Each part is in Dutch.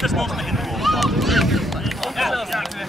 Dit valt hem. Ik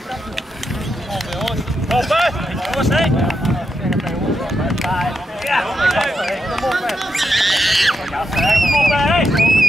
heb het jongens, hè? Ja, kom op, hè. Kom op, hè.